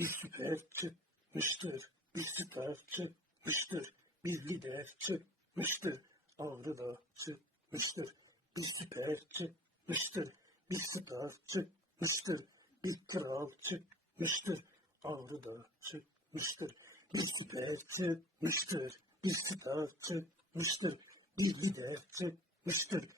Bir süper çıkmıştır, bir süper çıkmıştır, bir lider çıkmıştır, ağrı da çıkmıştır. Bir süper çıkmıştır, bir star çıkmıştır, bir kral çıkmıştır, ağrı da çıkmıştır. Bir süper çıkmıştır, bir star çıkmıştır, bir lider çıkmıştır,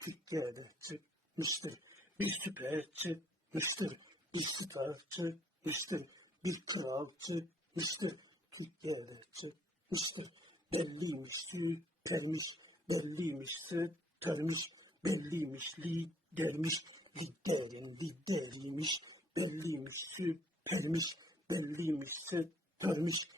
Türkiye'de çıkmıştır. Bir süper çıkmıştır, bir star çıkmıştır, bir kral çıkmıştır, Türkiye'de çıkmıştır. Belliymiş süpermiş, belliymiş süpermiş, belliymiş lidermiş, liderin lideriymiş, belliymiş süpermiş, belliymiş süpermiş,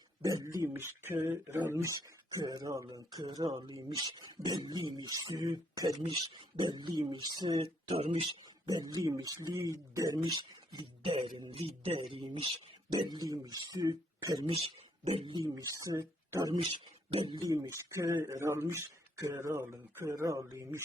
belliymiş kralmış, kralın kralıymış, belliymiş süpermiş, belliymiş süpermiş, belliymiş lidermiş, liderin lideriymiş, belliymiş süpermiş, belliymiş süpermiş, belliymiş kralmış, kralın kralıymış.